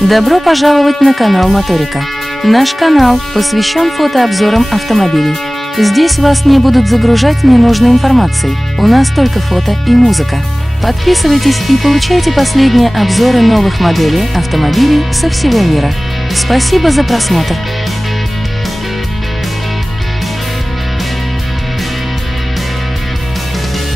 Добро пожаловать на канал Моторика. Наш канал посвящен фотообзорам автомобилей. Здесь вас не будут загружать ненужной информацией, у нас только фото и музыка. Подписывайтесь и получайте последние обзоры новых моделей автомобилей со всего мира. Спасибо за просмотр!